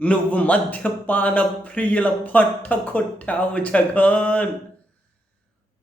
నువ్వు మద్యపాన ప్రియుల పట్ట కొట్టావు జగన్.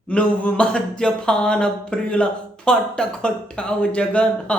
నువ్వు మద్యపాన ప్రియుల పట్ట కొట్టావు జగన్.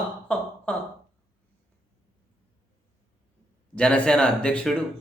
జనసేన అధ్యక్షుడు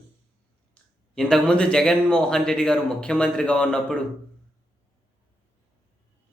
ఇంతకుముందు జగన్మోహన్ రెడ్డి గారు ముఖ్యమంత్రిగా ఉన్నప్పుడు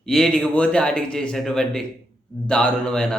ఏడికి పోతే ఆటికి చేసినటువంటి దారుణమైన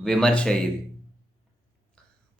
విమర్శ ఇది.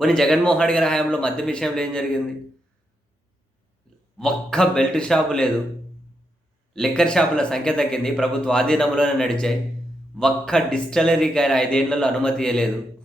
పోనీ జగన్మోహన్ రెడ్డి గారి హయాంలో మద్యం విషయంలో ఏం జరిగింది? ఒక్క బెల్ట్ షాపు లేదు. లిక్కర్ షాపుల సంఖ్య తగ్గింది. ప్రభుత్వ ఆధీనంలోనే నడిచాయి. ఒక్క డిస్టలరీకి ఆయన ఐదేళ్ళలో అనుమతి ఇవ్వలేదు.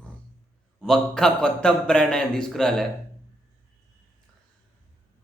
ఒక్క కొత్త బ్రాండ్ ఆయన తీసుకురాలే.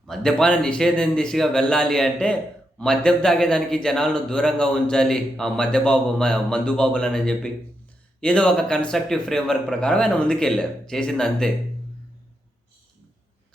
మద్యపాన నిషేధం దిశగా వెళ్ళాలి అంటే మద్యం తాగేదానికి జనాలను దూరంగా ఉంచాలి. ఆ మద్యబాబు మ- మందు బాబులని చెప్పి. ఏదో ఒక కన్స్ట్రక్టివ్ ఫ్రేమ్వర్క్ ప్రకారం ఆయన ముందుకెళ్ళారు. చేసింది అంతే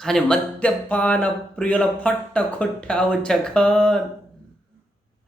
కానీ మద్యపాన ప్రియుల పట్ట కొట్టావు జగన్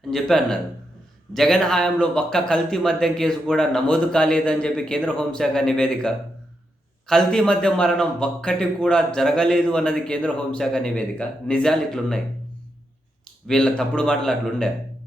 అని చెప్పి అన్నారు. జగన్ హయాంలో ఒక్క కల్తీ మద్యం కేసు కూడా నమోదు కాలేదని చెప్పి కేంద్ర హోంశాఖ నివేదిక. కల్తీ మద్యం మరణం ఒక్కటి కూడా జరగలేదు అన్నది కేంద్ర హోంశాఖ నివేదిక. నిజాలు ఇట్లున్నాయి. వీళ్ళ తప్పుడు మాటలు అట్లుండే.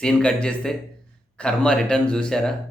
సీన్ కట్ చేస్తే కర్మ రిటర్న్ చూసారా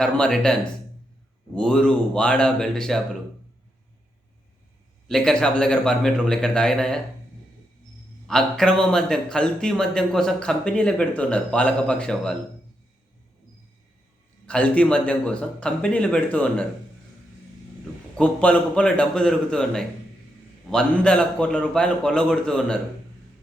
కర్మ రిటర్న్స్. ఊరు వాడ బెల్ట్ షాపులు. లిక్కర్ షాపుల దగ్గర పర్మిట్ రూపులు ఇక్కడ తాగినాయా? అక్రమ మద్యం కల్తీ మద్యం కోసం కంపెనీలే పెడుతున్నారు పాలకపక్షం వాళ్ళు. కల్తీ మద్యం కోసం కంపెనీలు పెడుతూ ఉన్నారు. కుప్పలు కుప్పలు డబ్బు దొరుకుతూ ఉన్నాయి. వందల కోట్ల రూపాయలు కొల్లగొడుతూ ఉన్నారు.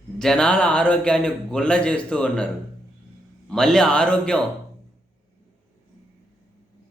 జనాల ఆరోగ్యాన్ని గుల్ల చేస్తూ ఉన్నారు. మళ్ళీ ఆరోగ్యం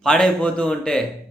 పాడైపోతూ ఉంటే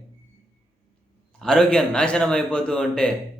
ఆరోగ్యం నాశనం అయిపోతూ ఉంటే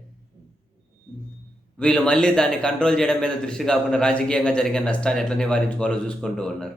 వీళ్ళు మళ్ళీ దాన్ని కంట్రోల్ చేయడం మీద దృష్టి కాకుండా రాజకీయంగా జరిగే నష్టాన్ని ఎట్లా నివారించుకోవాలో చూసుకుంటూ ఉన్నారు.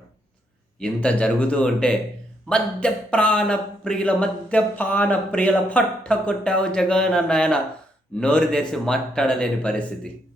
ఇంత జరుగుతూ ఉంటే మద్యప్రాణ ప్రియుల మద్యపాన ప్రియుల పట్ట కొట్టావు జగన్ అన్న ఆయన నోరు తెరిచి మాట్లాడలేని పరిస్థితి.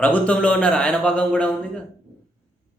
ప్రభుత్వంలో ఉన్నారు ఆయన భాగం కూడా ఉందిగా.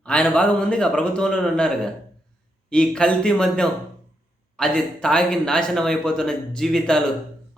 ఆయన భాగం ఉందిగా ప్రభుత్వంలోనే ఉన్నారుగా. ఈ కల్తీ మద్యం అది తాగి నాశనం అయిపోతున్న జీవితాలు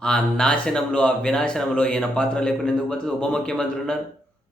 ఆ నాశనంలో ఆ వినాశనంలో ఈయన పాత్ర లేకుండా ఎందుకు పోతుంది ఉప ముఖ్యమంత్రి ఉన్నారు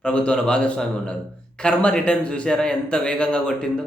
ప్రభుత్వంలో భాగస్వామి ఉన్నారు. కర్మ రిటర్న్ చూసారా? ఎంత వేగంగా కొట్టిందో.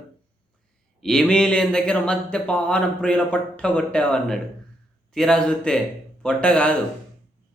ఏమీ లేని దగ్గర మద్యపాన ప్రియుల పొట్ట కొట్టావన్నాడు తీరా చూస్తే పొట్ట కాదు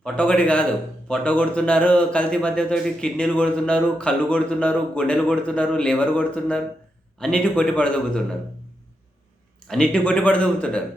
పొట్ట ఒకటి కాదు. పొట్ట కొడుతున్నారు కల్తీ మధ్యతోటి కిడ్నీలు కొడుతున్నారు కళ్ళు కొడుతున్నారు గుండెలు కొడుతున్నారు లివర్ కొడుతున్నారు అన్నిటి కొట్టి పడదొబ్బుతున్నారు. అన్నిటిని కొట్టిపడదొక్కుతున్నారు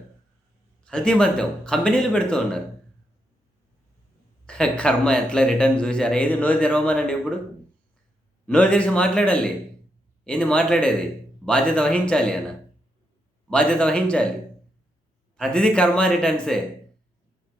కల్తీ మద్యం కంపెనీలు పెడుతూ ఉన్నారు. కర్మ ఎట్లా రిటర్న్ చూసారా ఏది నోరు తెరవమనండి ఇప్పుడు? నోరు తెరిచి మాట్లాడాలి. ఏంది మాట్లాడేది? బాధ్యత వహించాలి అన్న. బాధ్యత వహించాలి. ప్రతిదీ కర్మ రిటర్న్సే.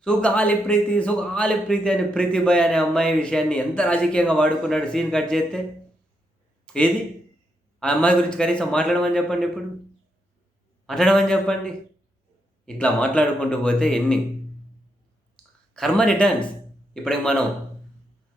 సుఖాలి ప్రీతి సుఖాలి ప్రీతి అనే ప్రీతిభాయ్ అనే అమ్మాయి విషయాన్ని ఎంత రాజకీయంగా వాడుకున్నాడు సీన్ కట్ చేస్తే? ఏది? ఆ అమ్మాయి గురించి కనీసం మాట్లాడమని చెప్పండి ఇప్పుడు. మాట్లాడమని చెప్పండి. ఇట్లా మాట్లాడుకుంటూ పోతే ఎన్ని? కర్మ రిటర్న్స్. ఇప్పటికి మనం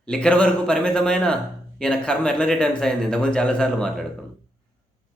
లిక్కర్ వరకు పరిమితమైన ఈయన కర్మ ఎట్లా రిటర్న్స్ అయింది? ఇంతకుముందు చాలాసార్లు మాట్లాడుకున్నాం.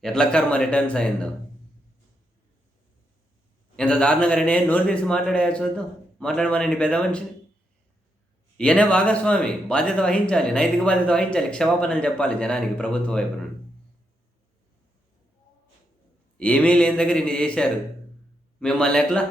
ఎట్లా కర్మ రిటర్న్స్ అయిందో? ఎంత దారుణంగా రే నోరు తీసి మాట్లాడా చూద్దాం. మాట్లాడమనండి పెద్ద మనిషిని. ఈయనే భాగస్వామి. బాధ్యత వహించాలి. నైతిక బాధ్యత వహించాలి. క్షమాపణలు చెప్పాలి జనానికి ప్రభుత్వ వైపు నుండి. ఏమీ లేని దగ్గర ఇన్ని చేశారు. మిమ్మల్ని ఎట్లా?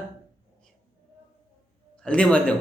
హల్దీ మద్యం.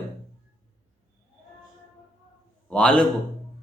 వాళ్ళు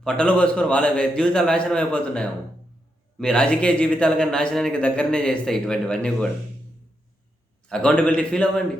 పొట్టలు పోసుకొని వాళ్ళ జీవితాలు నాశనం అయిపోతున్నాయో మీ రాజకీయ జీవితాలు కానీ నాశనానికి దగ్గరనే చేస్తాయి ఇటువంటివన్నీ కూడా. అకౌంటబిలిటీ ఫీల్ అవ్వండి.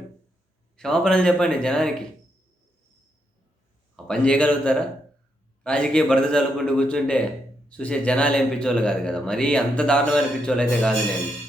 క్షమాపణలు చెప్పండి జనానికి. ఆ పని చేయగలుగుతారా? రాజకీయ భరత చల్లుకుంటూ కూర్చుంటే చూసే జనాలు ఏం పిచ్చోళ్ళు కాదు కదా. మరీ అంత దారుణమైన పిచ్చోళ్ళు అయితే కాదులేండి.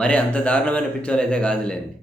మరి అంత దారుణమైన పిచ్చోళ్ళు అయితే కాదులేండి.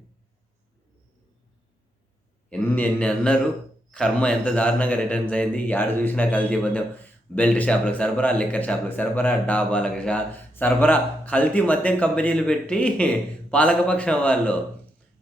ఎన్ని ఎన్ని అన్నారు కర్మ ఎంత దారుణంగా రిటర్న్స్ అయింది యాడ చూసినా కల్తీ మద్యం బెల్ట్ షాపులకు సరఫరా లిక్కర్ షాపులకు సరఫరా డాబాలకు షా సరఫరా కల్తీ మద్యం కంపెనీలు పెట్టి పాలకపక్షం వాళ్ళు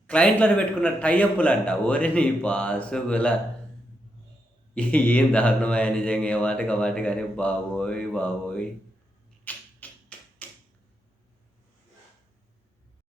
క్లయింట్లను పెట్టుకున్న టైఅప్పులు అంట ఓరే నీ పాసుగుల. ఏం దారుణమయ్యా నిజంగా ఏ మాటగా మాట కానీ బాబోయ్ బాబోయ్.